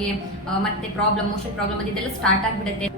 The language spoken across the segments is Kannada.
ಅವರಿಗೆ ಮತ್ತೆ ಪ್ರಾಬ್ಲಮ್ ಮೋಷನ್ ಪ್ರಾಬ್ಲಮ್ ಅದೆಲ್ಲ ಸ್ಟಾರ್ಟ್ ಆಗಿಬಿಡುತ್ತೆ.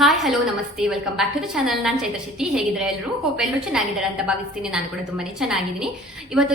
ಹಾಯ್ ಹಲೋ ನಮಸ್ತೆ. Welcome back to the channel ನಾನು ಚೈತ್ರ ಶೆಟ್ಟಿ. ಹೇಗಿದ್ರೆ ಎಲ್ಲರೂ? ಹೋಪ್ ಎಲ್ಲರೂ ಚೆನ್ನಾಗಿದ್ದಾರೆ ಅಂತ ಭಾವಿಸ್ತೀನಿ. ನಾನು ಕೂಡ ತುಂಬಾನೇ ಚೆನ್ನಾಗಿದ್ದೀನಿ. ಇವತ್ತು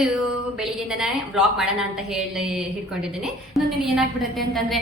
ಬೆಳಿಗ್ಗೆಯಿಂದನೇ ಬ್ಲಾಗ್ ಮಾಡೋಣ ಅಂತ ಹೇಳಿ ಹಿಡ್ಕೊಂಡಿದ್ದೀನಿ. ಇನ್ನೊಂದು ಏನಾಗ್ಬಿಡುತ್ತೆ ಅಂತಂದ್ರೆ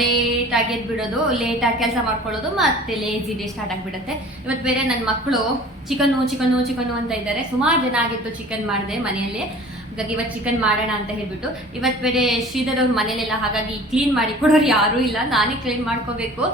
ಲೇಟ್ ಆಗಿ ಎದ್ಬಿಡೋದು ಲೇಟ್ ಕೆಲಸ ಮಾಡ್ಕೊಳ್ಳೋದು, ಮತ್ತೆ ಲೇಜಿ ಡೇ ಸ್ಟಾರ್ಟ್ ಆಗಿಬಿಡುತ್ತೆ. ಇವತ್ತು ಬೇರೆ ನನ್ನ ಮಕ್ಕಳು ಚಿಕನ್ನು ಚಿಕನ್ನು ಚಿಕನ್ನು ಅಂತ ಇದ್ದಾರೆ. ಸುಮಾರು ಜನ ಆಗಿತ್ತು ಚಿಕನ್ ಮಾಡಿದೆ ಮನೆಯಲ್ಲಿ. ಹಾಗಾಗಿ ಇವತ್ತು ಚಿಕನ್ ಮಾಡೋಣ ಅಂತ ಹೇಳ್ಬಿಟ್ಟು. ಇವತ್ತು ಬೇರೆ ಶ್ರೀಧರ್ ಅವ್ರ ಮನೇಲೆಲ್ಲ ಹಾಗಾಗಿ ಕ್ಲೀನ್ ಮಾಡಿ ಕೊಡೋರು ಯಾರೂ ಇಲ್ಲ. ನಾನೇ ಕ್ಲೀನ್ ಮಾಡ್ಕೋಬೇಕು.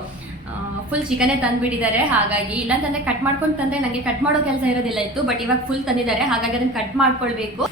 ಫುಲ್ ಚಿಕನೇ ತಂದ್ಬಿಟ್ಟಿದ್ದಾರೆ. ಹಾಗಾಗಿ ಇಲ್ಲಾಂತಂದ್ರೆ ಕಟ್ ಮಾಡ್ಕೊಂಡು ತಂದ್ರೆ ನನಗೆ ಕಟ್ ಮಾಡೋ ಕೆಲಸ ಇರೋದಿಲ್ಲ ಇತ್ತು ಬಟ್ ಇವಾಗ ಫುಲ್ ತಂದಿದ್ದಾರೆ. ಹಾಗಾಗಿ ಅದನ್ನ ಕಟ್ ಮಾಡ್ಕೊಳ್ಬೇಕು.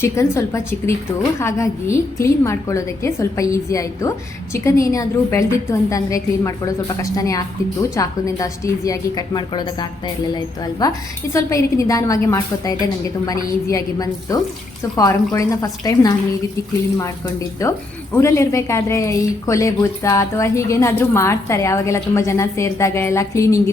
ಚಿಕನ್ ಸ್ವಲ್ಪ ಚಿಕ್ಕದಿತ್ತು ಹಾಗಾಗಿ ಕ್ಲೀನ್ ಮಾಡ್ಕೊಳ್ಳೋದಕ್ಕೆ ಸ್ವಲ್ಪ ಈಸಿ ಆಯಿತು. ಚಿಕನ್ ಏನಾದರೂ ಬೆಳೆದಿತ್ತು ಅಂತಂದರೆ ಕ್ಲೀನ್ ಮಾಡ್ಕೊಳ್ಳೋದು ಸ್ವಲ್ಪ ಕಷ್ಟನೇ ಆಗ್ತಿತ್ತು. ಚಾಕುನಿಂದ ಅಷ್ಟು ಈಸಿಯಾಗಿ ಕಟ್ ಮಾಡ್ಕೊಳ್ಳೋದಕ್ಕೆ ಆಗ್ತಾ ಇರಲಿಲ್ಲ ಇತ್ತು ಅಲ್ವಾ? ಇದು ಸ್ವಲ್ಪ ಇದಕ್ಕೆ ನಿಧಾನವಾಗಿ ಮಾಡ್ಕೊತಾ ಇದ್ದೆ ನನಗೆ ತುಂಬಾ ಈಸಿಯಾಗಿ ಬಂತು. ಸೊ ಫಾರಮ್ ಕೋಳಿನ ಫಸ್ಟ್ ಟೈಮ್ ನಾನು ಈ ರೀತಿ ಕ್ಲೀನ್ ಮಾಡ್ಕೊಂಡಿದ್ದು. ಊರಲ್ಲಿರಬೇಕಾದ್ರೆ ಈ ಕೊಲೆ ಭೂತ ಅಥವಾ ಹೀಗೇನಾದರೂ ಮಾಡ್ತಾರೆ. ಆವಾಗೆಲ್ಲ ತುಂಬ ಜನ ಸೇರಿದಾಗ ಎಲ್ಲ ಕ್ಲೀನಿಂಗ್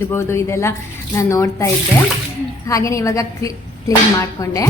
ಇರ್ಬೋದು, ಇದೆಲ್ಲ ನಾನು ನೋಡ್ತಾ ಇದ್ದೆ. ಹಾಗೆಯೇ ಇವಾಗ ಕ್ಲೀ ಕ್ಲೀನ್ ಮಾಡಿಕೊಂಡೆ.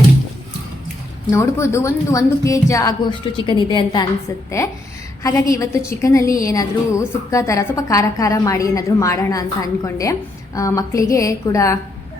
ನೋಡ್ಬೋದು, ಒಂದು ಒಂದು ಕೆ ಜಿ ಆಗುವಷ್ಟು ಚಿಕನ್ ಇದೆ ಅಂತ ಅನಿಸುತ್ತೆ. ಹಾಗಾಗಿ ಇವತ್ತು ಚಿಕನಲ್ಲಿ ಏನಾದರೂ ಸುಕ್ಕ ಥರ ಸ್ವಲ್ಪ ಖಾರ ಖಾರ ಮಾಡಿ ಏನಾದರೂ ಮಾಡೋಣ ಅಂತ ಅಂದ್ಕೊಂಡೆ ಮಕ್ಕಳಿಗೆ ಕೂಡ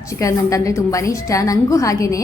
ಚಿಕನ್ ಅಂತಂದರೆ ತುಂಬಾ ಇಷ್ಟ. ನನಗೂ ಹಾಗೆಯೇ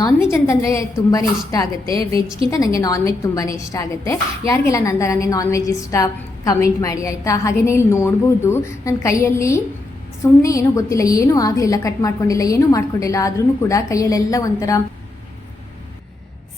ನಾನ್ ವೆಜ್ ಅಂತಂದರೆ ತುಂಬಾ ಇಷ್ಟ ಆಗುತ್ತೆ. ವೆಜ್ಗಿಂತ ನನಗೆ ನಾನ್ ವೆಜ್ ತುಂಬಾ ಇಷ್ಟ ಆಗುತ್ತೆ. ಯಾರಿಗೆಲ್ಲ ನನ್ನ ನಾನ್ ವೆಜ್ ಇಷ್ಟ ಕಮೆಂಟ್ ಮಾಡಿ, ಆಯಿತಾ? ಹಾಗೆಯೇ ಇಲ್ಲಿ ನೋಡ್ಬೋದು ನನ್ನ ಕೈಯಲ್ಲಿ ಸುಮ್ಮನೆ ಏನೂ ಗೊತ್ತಿಲ್ಲ, ಏನೂ ಆಗಲಿಲ್ಲ ಕಟ್ ಮಾಡ್ಕೊಂಡಿಲ್ಲ, ಏನೂ ಮಾಡ್ಕೊಂಡಿಲ್ಲ ಆದ್ರೂ ಕೂಡ ಕೈಯಲ್ಲೆಲ್ಲ ಒಂಥರ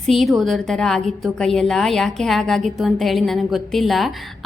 ಸೀದ್ ಹೋದೋರ ಥರ ಆಗಿತ್ತು ಕೈಯೆಲ್ಲ. ಯಾಕೆ ಹಾಗಾಗಿತ್ತು ಅಂತ ಹೇಳಿ ನನಗೆ ಗೊತ್ತಿಲ್ಲ.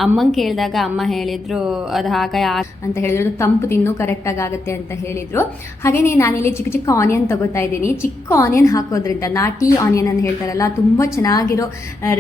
ಅಮ್ಮಂಗೆ ಕೇಳಿದಾಗ ಅಮ್ಮ ಹೇಳಿದರು, ಅದು ಹಾಗೆ ಅಂತ ಹೇಳಿದ್ರು. ತಂಪು ತಿನ್ನು ಕರೆಕ್ಟಾಗಿ ಆಗುತ್ತೆ ಅಂತ ಹೇಳಿದರು. ಹಾಗೆಯೇ ನಾನಿಲ್ಲಿ ಚಿಕ್ಕ ಚಿಕ್ಕ ಆನಿಯನ್ ತಗೋತಾ ಇದ್ದೀನಿ. ಚಿಕ್ಕ ಆನಿಯನ್ ಹಾಕೋದ್ರಿಂದ, ನಾಟಿ ಆನಿಯನ್ ಅಂತ ಹೇಳ್ತಾರಲ್ಲ, ತುಂಬ ಚೆನ್ನಾಗಿರೋ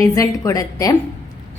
ರಿಸಲ್ಟ್ ಕೊಡುತ್ತೆ.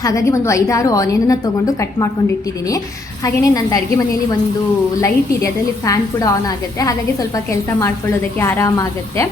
ಹಾಗಾಗಿ ಒಂದು ಐದಾರು ಆನಿಯನನ್ನು ತೊಗೊಂಡು ಕಟ್ ಮಾಡ್ಕೊಂಡು ಇಟ್ಟಿದ್ದೀನಿ. ಹಾಗೆಯೇ ನನ್ನ ಅಡುಗೆ ಮನೆಯಲ್ಲಿ ಒಂದು ಲೈಟ್ ಇದೆ. ಅದರಲ್ಲಿ ಫ್ಯಾನ್ ಕೂಡ ಆನ್ ಆಗುತ್ತೆ. ಹಾಗಾಗಿ ಸ್ವಲ್ಪ ಕೆಲಸ ಮಾಡ್ಕೊಳ್ಳೋದಕ್ಕೆ ಆರಾಮಾಗುತ್ತೆ.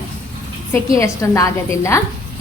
ಸೆಕೆ ಅಷ್ಟೊಂದು ಆಗೋದಿಲ್ಲ.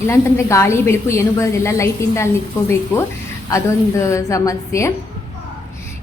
ಇಲ್ಲಾಂತಂದರೆ ಗಾಳಿ, ಬೆಳಕು ಏನೂ ಬರೋದಿಲ್ಲ ಲೈಟಿಂದ ಅಲ್ಲಿ ನಿಂತ್ಕೋಬೇಕು. ಅದೊಂದು ಸಮಸ್ಯೆ.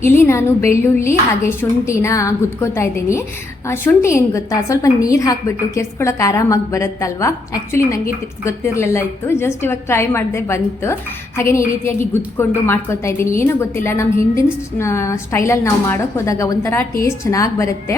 ಇಲ್ಲಿ ನಾನು ಬೆಳ್ಳುಳ್ಳಿ ಹಾಗೆ ಶುಂಠಿನ ಗುದ್ಕೋತಾ ಇದ್ದೀನಿ. ಶುಂಠಿ ಏನು ಗೊತ್ತಾ? ಸ್ವಲ್ಪ ನೀರು ಹಾಕಿಬಿಟ್ಟು ಕೆರ್ಸ್ಕೊಳಕ್ಕೆ ಆರಾಮಾಗಿ ಬರುತ್ತಲ್ವಾ? ಆ್ಯಕ್ಚುಲಿ ನನಗೆ ಟಿಪ್ಸ್ ಗೊತ್ತಿರಲಿಲ್ಲ ಇತ್ತು. ಜಸ್ಟ್ ಇವಾಗ ಟ್ರೈ ಮಾಡಿದೆ ಬಂತು. ಹಾಗೆಯೇ ಈ ರೀತಿಯಾಗಿ ಗುದ್ಕೊಂಡು ಮಾಡ್ಕೋತಾ ಇದ್ದೀನಿ. ಏನೂ ಗೊತ್ತಿಲ್ಲ. ನಮ್ಮ ಹಿಂದಿನ ಸ್ಟೈಲಲ್ಲಿ ನಾವು ಮಾಡೋಕ್ಕೆ ಹೋದಾಗ ಒಂಥರ ಟೇಸ್ಟ್ ಚೆನ್ನಾಗಿ ಬರುತ್ತೆ.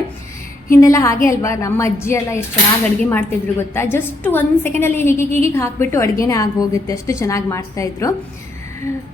ಹಿಂದೆಲ್ಲ ಹಾಗೆ ಅಲ್ವಾ? ನಮ್ಮ ಅಜ್ಜಿ ಎಲ್ಲ ಎಷ್ಟು ಚೆನ್ನಾಗಿ ಅಡುಗೆ ಮಾಡ್ತಿದ್ರು ಗೊತ್ತಾ? ಜಸ್ಟ್ ಒಂದು ಸೆಕೆಂಡಲ್ಲಿ ಹೀಗೆ ಹೀಗೆ ಹಾಕಿಬಿಟ್ಟು ಅಡುಗೆನೇ ಆಗಿ ಹೋಗುತ್ತೆ ಅಷ್ಟು ಚೆನ್ನಾಗಿ ಮಾಡ್ತಾಯಿದ್ರು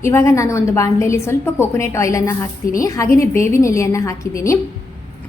ಇವಾಗ ನಾನು ಒಂದು ಬಾಣಲೆಯಲ್ಲಿ ಸ್ವಲ್ಪ ಕೋಕೋನೆಟ್ ಆಯಿಲನ್ನು ಹಾಕ್ತೀನಿ. ಹಾಗೆಯೇ ಬೇವಿನ ಎಲೆಯನ್ನು ಹಾಕಿದ್ದೀನಿ.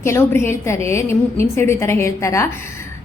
ಕೆಲವೊಬ್ರು ಹೇಳ್ತಾರೆ ನಿಮ್ಮ ನಿಮ್ಮ ಸೈಡು ಈ ಥರ ಹೇಳ್ತಾರಾ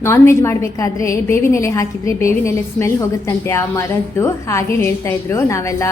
ನಾನ್ ವೆಜ್ ಮಾಡಬೇಕಾದ್ರೆ ಬೇವಿನ ಎಲೆ ಹಾಕಿದರೆ ಬೇವಿನ ಎಲೆ ಸ್ಮೆಲ್ ಹೋಗುತ್ತಂತೆ ಆ ಮರದ್ದು. ಹಾಗೆ ಹೇಳ್ತಾ ಇದ್ರು. ನಾವೆಲ್ಲ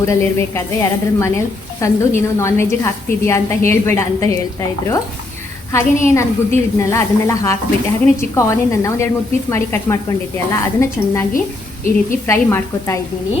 ಊರಲ್ಲಿರಬೇಕಾದ್ರೆ ಯಾರಾದ್ರೂ ಮನೇಲಿ ತಂದು ನೀನು ನಾನ್ ವೆಜ್ಜಿಗೆ ಹಾಕ್ತಿದ್ಯಾ ಅಂತ ಹೇಳಬೇಡ ಅಂತ ಹೇಳ್ತಾ ಇದ್ರು. ಹಾಗೆಯೇ ನಾನು ಗುದ್ದಿದ್ನಲ್ಲ ಅದನ್ನೆಲ್ಲ ಹಾಕಿಬಿಟ್ಟೆ. ಹಾಗೆಯೇ ಚಿಕ್ಕ ಆನಿಯನನ್ನು ಒಂದು ಎರಡು ಮೂರು ಪೀಸ್ ಮಾಡಿ ಕಟ್ ಮಾಡ್ಕೊಂಡಿದ್ದೆ ಅಲ್ಲ, ಅದನ್ನು ಚೆನ್ನಾಗಿ ಈ ರೀತಿ ಫ್ರೈ ಮಾಡ್ಕೊತಾ ಇದ್ದೀನಿ.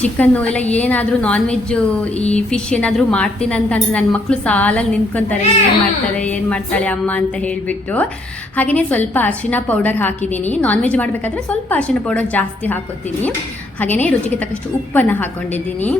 ಚಿಕನ್ನು ಎಲ್ಲ ಏನಾದರೂ ನಾನ್ ವೆಜ್ಜು ಈ ಫಿಶ್ ಏನಾದರೂ ಮಾಡ್ತೀನಿ ಅಂತಂದ್ರೆ ನನ್ನ ಮಕ್ಕಳು ಸಾಲಲ್ಲಿ ನಿಂತ್ಕೊತಾರೆ, ಏನು ಮಾಡ್ತಾರೆ, ಏನು ಮಾಡ್ತಾಳೆ ಅಮ್ಮ ಅಂತ ಹೇಳಿಬಿಟ್ಟು. ಹಾಗೆಯೇ ಸ್ವಲ್ಪ ಅರಿಶಿನ ಪೌಡರ್ ಹಾಕಿದ್ದೀನಿ. ನಾನ್ ವೆಜ್ ಮಾಡಬೇಕಾದ್ರೆ ಸ್ವಲ್ಪ ಅರಿಶಿನ ಪೌಡರ್ ಜಾಸ್ತಿ ಹಾಕೋತೀನಿ. ಹಾಗೆಯೇ ರುಚಿಗೆ ತಕ್ಕಷ್ಟು ಉಪ್ಪನ್ನು ಹಾಕೊಂಡಿದ್ದೀನಿ.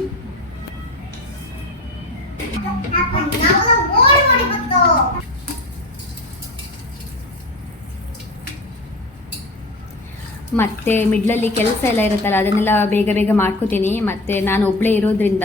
ಮತ್ತು ಮಿಡ್ಲಲ್ಲಿ ಕೆಲಸ ಎಲ್ಲ ಇರುತ್ತಲ್ಲ, ಅದನ್ನೆಲ್ಲ ಬೇಗ ಬೇಗ ಮಾಡ್ಕೋತೀನಿ. ಮತ್ತು ನಾನು ಒಬ್ಬಳೇ ಇರೋದ್ರಿಂದ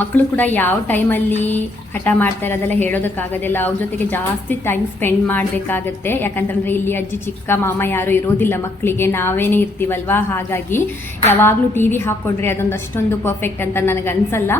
ಮಕ್ಕಳು ಕೂಡ ಯಾವ ಟೈಮಲ್ಲಿ ಹಠ ಮಾಡ್ತಾರೆ ಅದೆಲ್ಲ ಹೇಳೋದಕ್ಕಾಗೋದಿಲ್ಲ. ಅವ್ರ ಜೊತೆಗೆ ಜಾಸ್ತಿ ಟೈಮ್ ಸ್ಪೆಂಡ್ ಮಾಡಬೇಕಾಗತ್ತೆ. ಯಾಕಂತಂದರೆ ಇಲ್ಲಿ ಅಜ್ಜಿ, ಚಿಕ್ಕ, ಮಾಮ ಯಾರು ಇರೋದಿಲ್ಲ ಮಕ್ಕಳಿಗೆ ನಾವೇನೇ ಇರ್ತೀವಲ್ವಾ? ಹಾಗಾಗಿ ಯಾವಾಗಲೂ ಟಿ ವಿ ಹಾಕ್ಕೊಂಡ್ರೆ ಅದೊಂದು ಅಷ್ಟೊಂದು ಪರ್ಫೆಕ್ಟ್ ಅಂತ ನನಗೆ ಅನಿಸಲ್ಲ.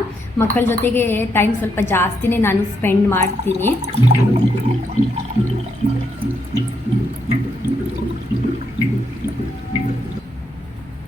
ಮಕ್ಕಳ ಜೊತೆಗೆ ಟೈಮ್ ಸ್ವಲ್ಪ ಜಾಸ್ತಿನೇ ನಾನು ಸ್ಪೆಂಡ್ ಮಾಡ್ತೀನಿ.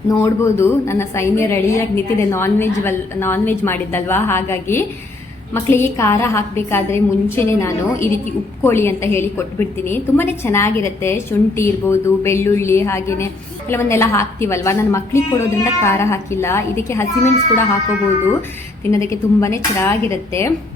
ನೋಡ್ಬೋದು. ನನ್ನ ಸೈನ್ಯ ರೆಡಿಯಾಗಿ ನಿಂತಿದೆ. ನಾನ್ ವೆಜ್ ವಲ್ ನಾನ್ ವೆಜ್ ಮಾಡಿದ್ದಲ್ವಾ? ಹಾಗಾಗಿ ಮಕ್ಕಳಿಗೆ ಖಾರ ಹಾಕಬೇಕಾದ್ರೆ ಮುಂಚೆನೇ ನಾನು ಈ ರೀತಿ ಉಪ್ಕೊಳ್ಳಿ ಅಂತ ಹೇಳಿ ಕೊಟ್ಬಿಡ್ತೀನಿ. ತುಂಬಾ ಚೆನ್ನಾಗಿರುತ್ತೆ. ಶುಂಠಿ ಇರ್ಬೋದು, ಬೆಳ್ಳುಳ್ಳಿ ಹಾಗೆಯೇ ಕೆಲವೊಂದೆಲ್ಲ ಹಾಕ್ತೀವಲ್ವ? ನಾನು ಮಕ್ಕಳಿಗೆ ಕೊಡೋದ್ರಿಂದ ಖಾರ ಹಾಕಿಲ್ಲ. ಇದಕ್ಕೆ ಹಸಿಮೆಣಸು ಕೂಡ ಹಾಕೋಬೋದು. ತಿನ್ನೋದಕ್ಕೆ ತುಂಬಾ ಚೆನ್ನಾಗಿರುತ್ತೆ.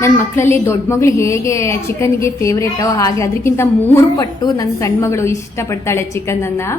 ನನ್ನ ಮಕ್ಕಳಲ್ಲಿ ದೊಡ್ಡ ಮಗಳು ಹೇಗೆ ಚಿಕನ್ಗೆ ಫೇವ್ರೇಟೋ ಹಾಗೆ ಅದಕ್ಕಿಂತ ಮೂರು ಪಟ್ಟು ನನ್ನ ಸಣ್ಣ ಮಗಳು ಇಷ್ಟಪಡ್ತಾಳೆ ಚಿಕನನ್ನು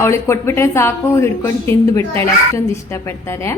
ಅವಳಿಗೆ ಕೊಟ್ಬಿಟ್ರೆ ಸಾಕು ಹಿಡ್ಕೊಂಡು ತಿಂದು ಬಿಡ್ತಾಳೆ, ಅಷ್ಟೊಂದು ಇಷ್ಟಪಡ್ತಾರೆ.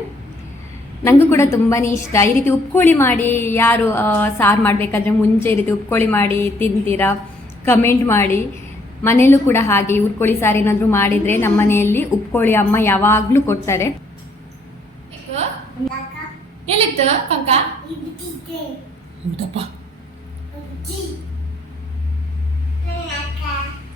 ನನಗೂ ಕೂಡ ತುಂಬಾ ಇಷ್ಟ. ಈ ರೀತಿ ಉಪ್ಕೋಳಿ ಮಾಡಿ ಯಾರು ಸಾರು ಮಾಡಬೇಕಾದ್ರೆ ಮುಂಚೆ ಈ ರೀತಿ ಉಪ್ಕೋಳಿ ಮಾಡಿ ತಿಂತೀರಾ? ಕಮೆಂಟ್ ಮಾಡಿ. ಮನೆಯಲ್ಲೂ ಕೂಡ ಹಾಗೆ, ಉಪ್ಕೋಳಿ ಸಾರು ಏನಾದರೂ ಮಾಡಿದರೆ ನಮ್ಮ ಮನೆಯಲ್ಲಿ ಉಪ್ಕೋಳಿ ಅಮ್ಮ ಯಾವಾಗಲೂ ಕೊಡ್ತಾರೆ. ಎಲ್ಲಿತ್ತು ಕಂಕ ಹೌದಪ್ಪ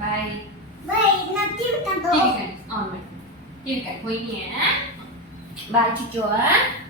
ಬಾಯ್ ಬಾಯ್ ಚಿಚ್ಚು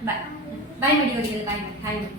ಬಾಯ್ ಬಾಯ್ ಮಾಡಿ ಅವರಿಗೆ ಬಾಯ್ ಮಾಡಿ ಹಾಯ್ ಮಾಡಿ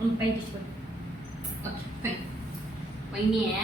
ಒಂದು ಪೈ ಟಿಸ್ಕೊಡಿ ಓಕೆ ಪೈ ಪೈನಿಯೇ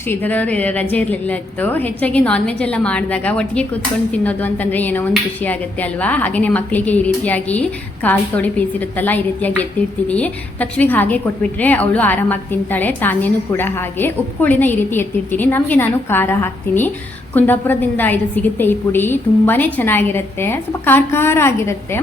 ಶ್ರೀಧರ್ ರಜೆ ಇರಲಿಲ್ಲ ಇತ್ತು. ಹೆಚ್ಚಾಗಿ ನಾನ್ ವೆಜ್ ಎಲ್ಲ ಮಾಡಿದಾಗ ಒಟ್ಟಿಗೆ ಕೂತ್ಕೊಂಡು ತಿನ್ನೋದು ಅಂತಂದರೆ ಏನೋ ಒಂದು ಖುಷಿ ಆಗುತ್ತೆ ಅಲ್ವಾ? ಹಾಗೆಯೇ ಮಕ್ಕಳಿಗೆ ಈ ರೀತಿಯಾಗಿ ಕಾಲು ತೊಡೆ ಪೀಸ್ ಈ ರೀತಿಯಾಗಿ ಎತ್ತಿಡ್ತೀವಿ ತಕ್ಷಣಿಗೆ ಹಾಗೆ ಕೊಟ್ಬಿಟ್ರೆ ಅವಳು ಆರಾಮಾಗಿ ತಿಂತಾಳೆ, ತಾನೇನು ಕೂಡ ಹಾಗೆ. ಉಪ್ಪುಕೋಳಿನ ಈ ರೀತಿ ಎತ್ತಿಡ್ತೀನಿ ನಮಗೆ ನಾನು ಖಾರ ಹಾಕ್ತೀನಿ. ಕುಂದಾಪುರದಿಂದ ಇದು ಸಿಗುತ್ತೆ ಈ ಪುಡಿ. ತುಂಬಾನೇ ಚೆನ್ನಾಗಿರುತ್ತೆ. ಸ್ವಲ್ಪ ಖಾರ ಖಾರ ಆಗಿರುತ್ತೆ.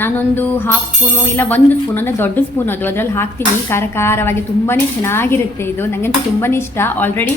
ನಾನೊಂದು ಹಾಫ್ ಸ್ಪೂನು ಇಲ್ಲ ಒಂದು ಸ್ಪೂನ್ ಅಂದರೆ ದೊಡ್ಡ ಸ್ಪೂನ್ ಅದು. ಅದರಲ್ಲಿ ಹಾಕ್ತೀನಿ. ಖಾರ ಖಾರವಾಗಿ ತುಂಬಾ ಚೆನ್ನಾಗಿರುತ್ತೆ ಇದು. ನನಗಂತೂ ತುಂಬಾ ಇಷ್ಟ. ಆಲ್ರೆಡಿ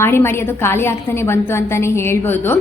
ಮಾಡಿ ಮಾಡಿ ಅದು ಖಾಲಿ ಆಗ್ತಾನೆ ಬಂತು ಅಂತಲೇ ಹೇಳ್ಬೋದು.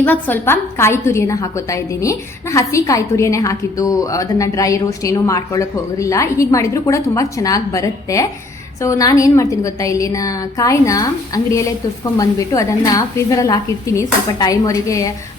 ಇವಾಗ ಸ್ವಲ್ಪ ಕಾಯಿ ತುರಿಯನ್ನ ಹಾಕೋತಾ ಇದ್ದೀನಿ. ನಾನು ಹಸಿ ಕಾಯಿ ತುರಿಯನ್ನೇ ಹಾಕಿದ್ದು. ಅದನ್ನು ಡ್ರೈ ರೋಸ್ಟ್ ಏನೂ ಮಾಡ್ಕೊಳ್ಳೋಕೆ ಹೋಗಿರಲಿಲ್ಲ ಹೀಗೆ ಮಾಡಿದರೂ ಕೂಡ ತುಂಬ ಚೆನ್ನಾಗಿ ಬರುತ್ತೆ. ಸೊ ನಾನು ಏನು ಮಾಡ್ತೀನಿ ಗೊತ್ತಾ? ಇಲ್ಲಿನ ಕಾಯಿನ ಅಂಗಡಿಯಲ್ಲೇ ತುರ್ಸ್ಕೊಂಡು ಬಂದುಬಿಟ್ಟು ಅದನ್ನು ಫ್ರೀಸರಲ್ಲಿ ಹಾಕಿರ್ತೀನಿ. ಸ್ವಲ್ಪ ಟೈಮ್ವರೆಗೆ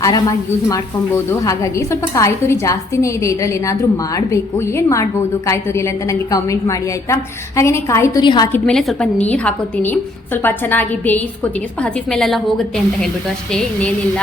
ಆರಾಮಾಗಿ ಯೂಸ್ ಮಾಡ್ಕೊಬೋದು. ಹಾಗಾಗಿ ಸ್ವಲ್ಪ ಕಾಯಿ ತುರಿ ಜಾಸ್ತಿನೇ ಇದೆ. ಇದರಲ್ಲಿ ಏನಾದರೂ ಮಾಡಬೇಕು. ಏನು ಮಾಡ್ಬೋದು ಕಾಯಿ ತುರಿಯಲ್ಲಿ ಅಂತ ನನಗೆ ಕಮೆಂಟ್ ಮಾಡಿ, ಆಯಿತಾ? ಹಾಗೆಯೇ ಕಾಯಿ ತುರಿ ಹಾಕಿದ ಮೇಲೆ ಸ್ವಲ್ಪ ನೀರು ಹಾಕೋತೀನಿ. ಸ್ವಲ್ಪ ಚೆನ್ನಾಗಿ ಬೇಯಿಸ್ಕೊತೀನಿ. ಸ್ವಲ್ಪ ಹಸಿ ಸ್ಮೆಲ್ಲೆಲ್ಲ ಹೋಗುತ್ತೆ ಅಂತ ಹೇಳ್ಬಿಟ್ಟು ಅಷ್ಟೇ, ಇನ್ನೇನಿಲ್ಲ.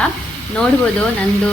ನೋಡ್ಬೋದು ನಂದು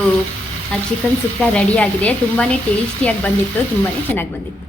ಚಿಕನ್ ಸುಕ್ಕ ರೆಡಿಯಾಗಿದೆ ತುಂಬಾ ಟೇಸ್ಟಿಯಾಗಿ ಬಂದಿತ್ತು. ತುಂಬಾ ಚೆನ್ನಾಗಿ ಬಂದಿತ್ತು.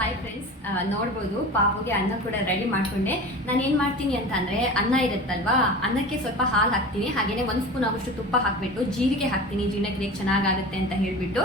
ಹಾಯ್ ಫ್ರೆಂಡ್ಸ್ ನೋಡ್ಬೋದು. ಪಾಪುಗೆ ಅನ್ನ ಕೂಡ ರೆಡಿ ಮಾಡ್ಕೊಂಡೆ. ನಾನು ಏನು ಮಾಡ್ತೀನಿ ಅಂತ ಅಂದರೆ ಅನ್ನ ಇರುತ್ತಲ್ವಾ? ಅನ್ನಕ್ಕೆ ಸ್ವಲ್ಪ ಹಾಲು ಹಾಕ್ತೀನಿ. ಹಾಗೆಯೇ ಒಂದು ಸ್ಪೂನ್ ಅವಷ್ಟು ತುಪ್ಪ ಹಾಕಿಬಿಟ್ಟು ಜೀರಿಗೆ ಹಾಕ್ತೀನಿ. ಜೀರ್ಣಕ್ರಿಯೆ ಚೆನ್ನಾಗಾಗುತ್ತೆ ಅಂತ ಹೇಳಿಬಿಟ್ಟು.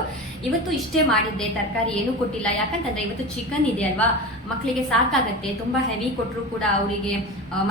ಇವತ್ತು ಇಷ್ಟೇ ಮಾಡಿದ್ದೆ. ತರಕಾರಿ ಏನೂ ಕೊಟ್ಟಿಲ್ಲ. ಯಾಕಂತಂದರೆ ಇವತ್ತು ಚಿಕನ್ ಇದೆ ಅಲ್ವಾ? ಮಕ್ಕಳಿಗೆ ಸಾಕಾಗುತ್ತೆ. ತುಂಬ ಹೆವಿ ಕೊಟ್ಟರು ಕೂಡ ಅವರಿಗೆ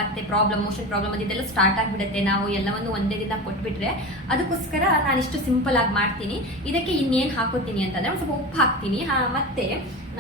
ಮತ್ತೆ ಪ್ರಾಬ್ಲಮ್ ಮೋಷನ್ ಪ್ರಾಬ್ಲಮ್ ಅದೆಲ್ಲ ಸ್ಟಾರ್ಟ್ ಆಗಿಬಿಡುತ್ತೆ. ನಾವು ಎಲ್ಲವನ್ನು ಒಂದೇ ದಿನ ಕೊಟ್ಬಿಟ್ರೆ ಅದಕ್ಕೋಸ್ಕರ ನಾನು ಇಷ್ಟು ಸಿಂಪಲ್ ಆಗಿ ಮಾಡ್ತೀನಿ. ಇದಕ್ಕೆ ಇನ್ನೇನು ಹಾಕೋತೀನಿ ಅಂತಂದರೆ ಒಂದು ಸ್ವಲ್ಪ ಉಪ್ಪು ಹಾಕ್ತೀನಿ. ಮತ್ತೆ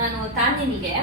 ನಾನು ತಾನೇನಿಗೆ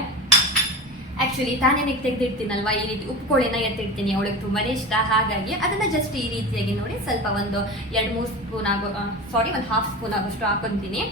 ಆ್ಯಕ್ಚುಲಿ ತಾನೇನಿಗೆ ತೆಗೆದಿಡ್ತೀನಲ್ವ ಈ ರೀತಿ ಉಪ್ಪು ಉಪ್ಪುಕೋಳಿನ ಎತ್ತಿಡ್ತೀನಿ, ಅವಳಿಗೆ ತುಂಬಾ ಇಷ್ಟ. ಹಾಗಾಗಿ ಅದನ್ನು ಜಸ್ಟ್ ಈ ರೀತಿಯಾಗಿ ನೋಡಿ ಸ್ವಲ್ಪ ಒಂದು ಎರಡು ಮೂರು ಸ್ಪೂನ್ ಆಗೋ ಸಾರಿ ಒಂದು ಹಾಫ್ ಸ್ಪೂನ್ ಆಗೋಷ್ಟು ಹಾಕೊತೀನಿ.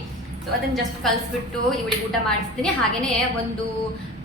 ಸೊ ಅದನ್ನು ಜಸ್ಟ್ ಕಲಿಸ್ಬಿಟ್ಟು ಇವಳಿಗೆ ಊಟ ಮಾಡಿಸ್ತೀನಿ. ಹಾಗೆಯೇ ಒಂದು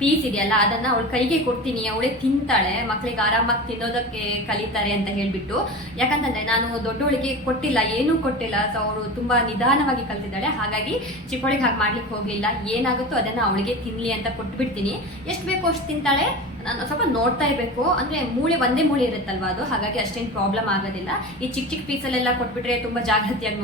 ಪೀಸ್ ಇದೆಯಲ್ಲ, ಅದನ್ನ ಅವಳ ಕೈಗೆ ಕೊಡ್ತೀನಿ, ಅವಳೇ ತಿಂತಾಳೆ ಮಕ್ಕಳಿಗೆ ಆರಾಮಾಗಿ ತಿನ್ನೋದಕ್ಕೆ ಕಲಿತಾರೆ ಅಂತ ಹೇಳ್ಬಿಟ್ಟು. ಯಾಕಂತಂದ್ರೆ ನಾನು ದೊಡ್ಡವಳಿಗೆ ಕೊಟ್ಟಿಲ್ಲ, ಏನೂ ಕೊಟ್ಟಿಲ್ಲ. ಸೊ ಅವಳು ತುಂಬಾ ನಿಧಾನವಾಗಿ ಕಲ್ತಿದ್ದಾಳೆ. ಹಾಗಾಗಿ ಚಿಕ್ಕವಳಿಗೆ ಹಾಗೆ ಮಾಡ್ಲಿಕ್ಕೆ ಹೋಗ್ಲಿಲ್ಲ. ಏನಾಗುತ್ತೋ ಅದನ್ನ ಅವಳಿಗೆ ತಿನ್ಲಿ ಅಂತ ಕೊಟ್ಬಿಡ್ತೀನಿ. ಎಷ್ಟು ಬೇಕೋ ಅಷ್ಟು ತಿಂತಾಳೆ. ನಾನು ಸ್ವಲ್ಪ ನೋಡ್ತಾ ಇರಬೇಕು. ಅಂದ್ರೆ ಮೂಳೆ ಒಂದೇ ಮೂಳೆ ಇರುತ್ತಲ್ವಾ ಅದು? ಹಾಗಾಗಿ ಅಷ್ಟೇನು ಪ್ರಾಬ್ಲಮ್ ಆಗೋದಿಲ್ಲ. ಈ ಚಿಕ್ಕ ಚಿಕ್ಕ ಪೀಸಲ್ಲೆಲ್ಲ ಕೊಟ್ಬಿಟ್ರೆ ತುಂಬಾ ಜಾಗೃತಿಯಾಗಿ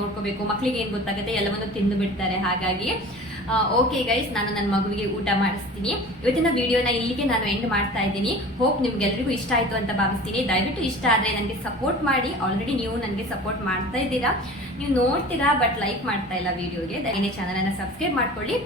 ನೋಡ್ಕೋಬೇಕು. ಮಕ್ಕಳಿಗೆ ಏನು ಗೊತ್ತಾಗುತ್ತೆ? ಎಲ್ಲವನ್ನು ತಿಂದು ಬಿಡ್ತಾರೆ. ಹಾಗಾಗಿ ಓಕೆ ಗೈಸ್ ನಾನು ನನ್ನ ಮಗುವಿಗೆ ಊಟ ಮಾಡಿಸ್ತೀನಿ. ಇವತ್ತಿನ ವಿಡಿಯೋನ ಇಲ್ಲಿಗೆ ನಾನು ಎಂಡ್ ಮಾಡ್ತಾ ಇದ್ದೀನಿ. ಹೋಪ್ ನಿಮ್ಗೆಲ್ರಿಗೂ ಇಷ್ಟ ಆಯಿತು ಅಂತ ಭಾವಿಸ್ತೀನಿ. ದಯವಿಟ್ಟು ಇಷ್ಟ ಆದರೆ ನನಗೆ ಸಪೋರ್ಟ್ ಮಾಡಿ. ಆಲ್ರೆಡಿ ನೀವು ನನಗೆ ಸಪೋರ್ಟ್ ಮಾಡ್ತಾ ಇದ್ದೀರಾ. ನೀವು ನೋಡ್ತೀರಾ ಬಟ್ ಲೈಕ್ ಮಾಡ್ತಾ ಇಲ್ಲ ವಿಡಿಯೋಗೆ ದಯನೇ ಚಾನಲನ್ನು ಸಬ್ಸ್ಕ್ರೈಬ್ ಮಾಡ್ಕೊಳ್ಳಿ.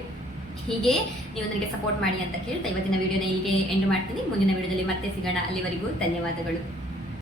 ಹೀಗೆ ನೀವು ನನಗೆ ಸಪೋರ್ಟ್ ಮಾಡಿ ಅಂತ ಕೇಳ್ತಾ ಇವತ್ತಿನ ವಿಡಿಯೋನ ಇಲ್ಲಿಗೆ ಎಂಡ್ ಮಾಡ್ತೀನಿ. ಮುಂದಿನ ವಿಡಿಯೋದಲ್ಲಿ ಮತ್ತೆ ಸಿಗೋಣ. ಅಲ್ಲಿವರೆಗೂ ಧನ್ಯವಾದಗಳು.